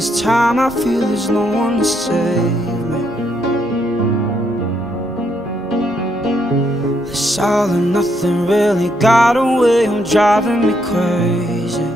this time I feel there's no one to save me. This all or nothing really got away. I'm driving me crazy.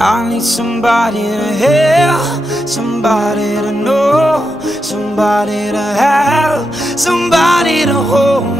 I need somebody to help, somebody to know, somebody to have, somebody to hold.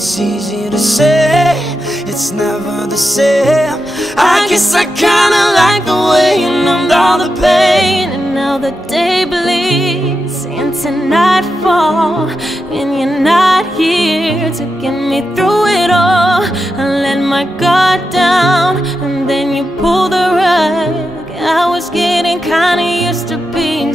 It's easy to say, it's never the same. I guess I kinda like the way you numbed all the pain, and now the day bleeds into nightfall, and you're not here to get me through it all. I let my guard down, and then you pull the rug I was getting kinda used to being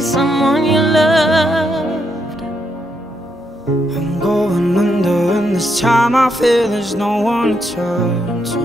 someone you loved this time I feel there's no one to turn to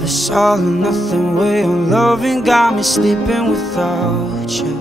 This all or nothing way of loving got me sleeping without you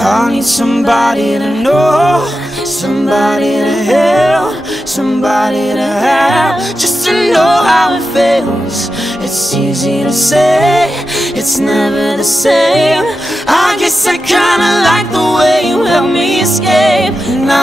I need somebody to know, somebody to help, somebody to have, just to know how it feels. It's easy to say, it's never the same. I guess I kinda like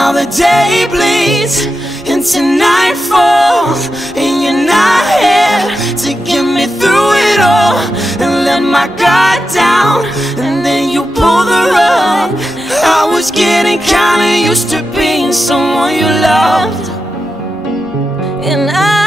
Now the day bleeds into nightfall, and you're not here to get me through it all and let my guard down, and then you pull the rug. I was getting kinda used to being someone you loved, and I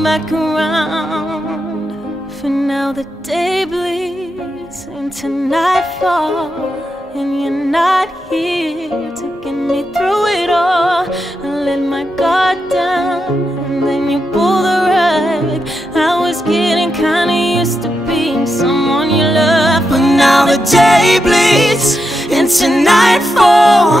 back around. For now, the day bleeds into nightfall, and you're not here to get me through it all. I let my guard down, and then you pull the rug. I was getting kinda used to being someone you love, but now the day bleeds into nightfall,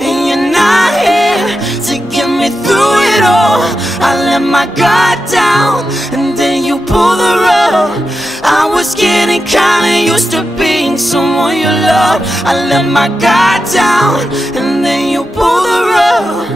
and you're not here all. I let my guard down, and then you pull the rug. I was getting kinda used to being someone you love. I let my guard down, and then you pull the rug.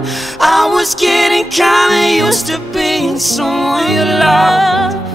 I was getting kinda used to being someone you love.